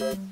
I'm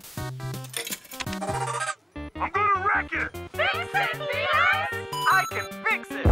gonna wreck it! Fix it, Leon! I can fix it!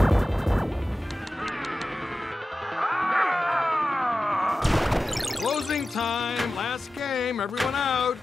Ah! Closing time. Last game. Everyone out.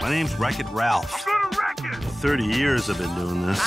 My name's Wreck-It Ralph. I'm gonna wreck it! 30 years I've been doing this.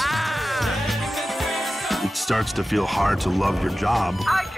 It starts to feel hard to love your job I can fix it!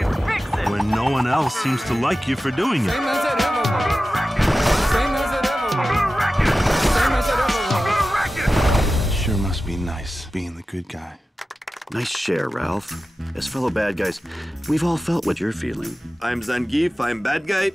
When no one else seems to like you for doing it. Same as it ever was. gonna wreck it! Same as it ever was. gonna wreck it! Same as it ever was. it! Sure must be nice being the good guy. Nice share, Ralph. As fellow bad guys, we've all felt what you're feeling. I'm Zangief, I'm bad guy.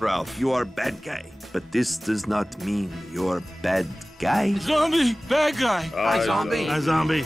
Ralph, you are bad guy. But this does not mean you're bad guy. Zombie, bad guy. Hi, zombie. Hi, zombie.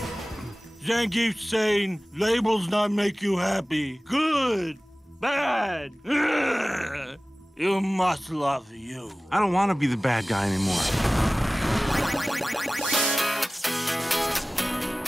Zangief saying labels not make you happy. Good, bad. Ugh. You must love you. I don't want to be the bad guy anymore.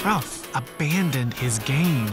Ralph abandoned his game.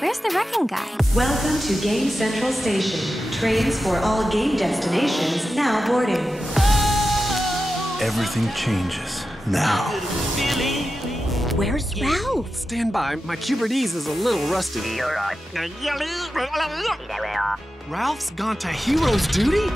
Where's the wrecking guy? Welcome to Game Central Station. Trains for all game destinations now boarding. Everything changes now. Where's Ralph? Stand by, my Q*bertese is a little rusty. Ralph's gone to hero's duty?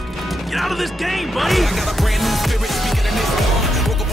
Get out of this game, buddy!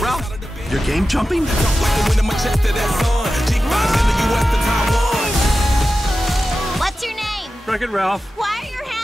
Ralph, you're game jumping? What's your name? Wreck-It Ralph. Why are your hands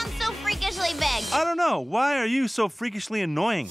so big? I don't know. Why are you so freakishly annoying?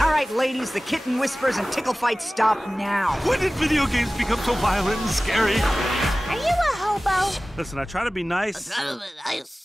All right, ladies, the kitten whispers and tickle fights stop now. When did video games become so violent and scary? Are you a hobo? Listen, I try to be nice.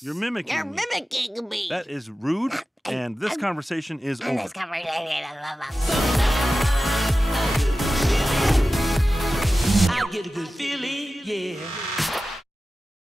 You're mimicking You're me. mimicking me. That is rude, and this conversation is And over.